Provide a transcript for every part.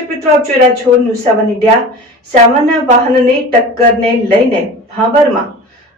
આપ જોઈ રહ્યા છો નુસાવન ઇન્ડિયા સામાન્ય વાહનની ટક્કરને લઈને ભાભરમાં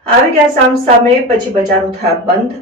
આવી ગયા સામ સામે પછી બજારો થયા બંધ.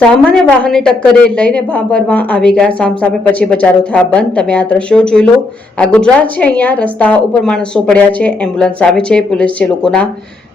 સામાન્ય વાહનની ટક્કરે લઈને ભાંભરમાં આવી ગયા સામસામે પછી બજારો થયા બંધ. તમે આ દ્રશ્યો જોઈ લો. આ ગુજરાત છે, અહીંયા રસ્તા ઉપર માણસો પડ્યા છે, એમ્બ્યુલન્સ આવે છે, પોલીસ છે, લોકોના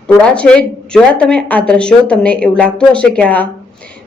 ટોળા છે. જોયા તમે આ દ્રશ્યો, તમને એવું લાગતું હશે કે આ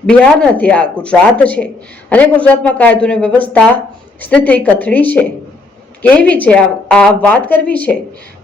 બિહાર નથી આ ગુજરાત છે. અને ગુજરાતમાં કાયદોની વ્યવસ્થા સ્થિતિ કથળી છે. કેવી છે? આ વાત કરવી છે?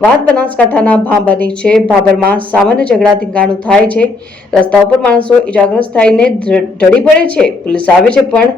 વાત બનાસકાંઠાના ભાભરની છે. ભાભરમાં સામાન્ય ઝઘડા ધીંગાણું થાય છે. રસ્તા ઉપર માણસો ઇજાગ્રસ્ત થઈને ઢળી પડે છે. પોલીસ આવે છે, પણ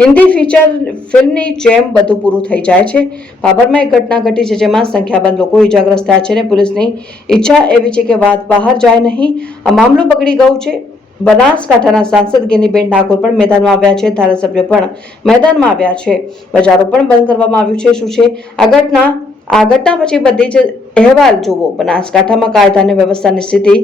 હિન્દી ફીચર ફિલ્મની જેમ બધું પૂરું થઈ જાય છે. ભાભરમાં એક ઘટના ઘટી છે જેમાં સંખ્યાબંધ લોકો ઇજાગ્રસ્ત થયા છે અને પોલીસની ઈચ્છા એવી છે કે વાત બહાર જાય નહીં. આ મામલો બગડી ગયો છે. બનાસકાંઠાના સાંસદ ગિનીબેન ઠાકોર પણ મેદાનમાં આવ્યા છે. ધારાસભ્ય પણ મેદાનમાં આવ્યા છે. બજારો પણ બંધ કરવામાં આવ્યું છે. શું છે? આ ઘટના આ ઘટના પછી બધી જ અહેવાલ જુઓ. બનાસકાંઠામાં કાયદા અને વ્યવસ્થાની સ્થિતિ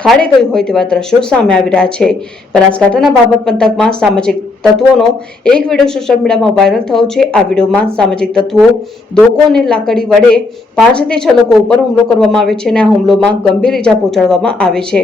ખાડે ગઈ હોય તેવા દ્રશ્યો સામે આવી રહ્યા છે. બનાસકાંઠાના બાબત પંથકમાં સામાજિક તત્વોનો એક વીડિયો સોશિયલ મીડિયામાં વાયરલ થયો છે. આ વિડીયોમાં સામાજિક તત્વો દોકો અને લાકડી વડે પાંચથી છ લોકો ઉપર હુમલો કરવામાં આવે છે અને આ હુમલોમાં ગંભીર ઈજા પહોંચાડવામાં આવે છે.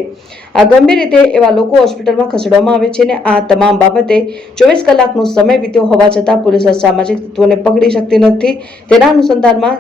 આ ગંભીર રીતે એવા લોકો હોસ્પિટલમાં ખસેડવામાં આવે છે અને આ તમામ બાબતે ચોવીસ કલાકનો સમય વીત્યો હોવા છતાં પોલીસ સામાજિક તત્વોને પકડી શકતી નથી. તેના અનુસંધાનમાં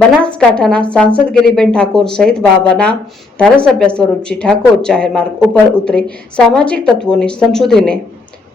બનાસકાંઠાના સાંસદ ગિરીબેન ઠાકોર સહિત વાવાના ધારાસભ્ય સ્વરૂપજી ઠાકોર જાહેર માર્ગ ઉપર ઉતરી સામાજિક તત્વોની સંશોધીને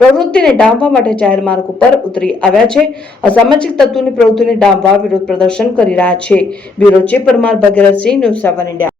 પ્રવૃત્તિને ડામવા માટે જાહેર માર્ગ ઉપર ઉતરી આવ્યા છે. અસામાજિક તત્વોની પ્રવૃત્તિને ડામવા વિરોધ પ્રદર્શન કરી રહ્યા છે. Bureau chief Parmar Bhagirathsinh, news seven India.